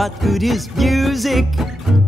What good is music?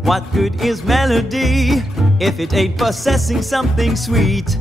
What good is melody if it ain't possessing something sweet?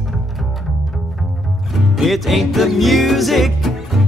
It ain't the music,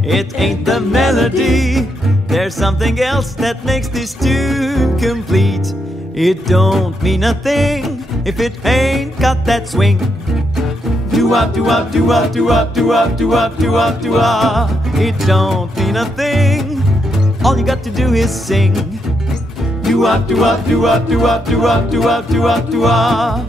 it ain't the melody. There's something else that makes this tune complete. It don't mean a thing if it ain't got that swing. Do up, do up, do up, do up, do up, do up, do up, do up. It don't mean a thing. All you got to do is sing. Do up, do up, do up, do up, do up, do up, do up, do up.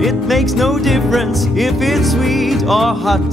It makes no difference if it's sweet or hot.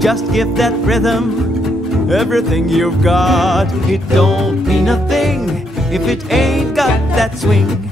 Just give that rhythm everything you've got. It don't mean a thing if it ain't got that swing.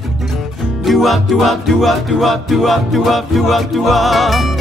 Do up, do up, do up, do up, do up, do up, do up, do up.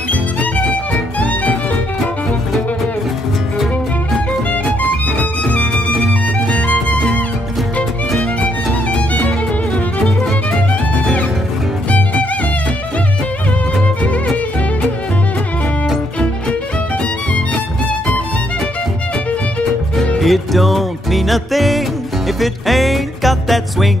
It don't mean a thing if it ain't got that swing.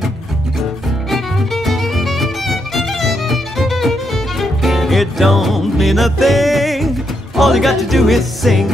It don't mean a thing, all you got to do is sing.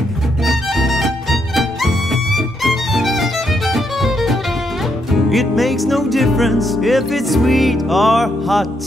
It makes no difference if it's sweet or hot.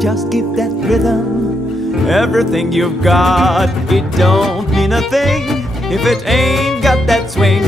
Just give that rhythm everything you've got. It don't mean a thing if it ain't got that swing.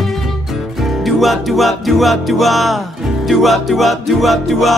Do up, do up, do up, do up, do up, do up, do up, do up,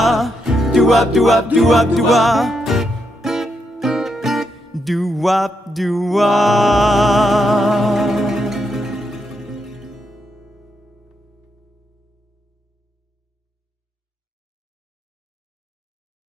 do up, do up, do up, do up, do up, do up.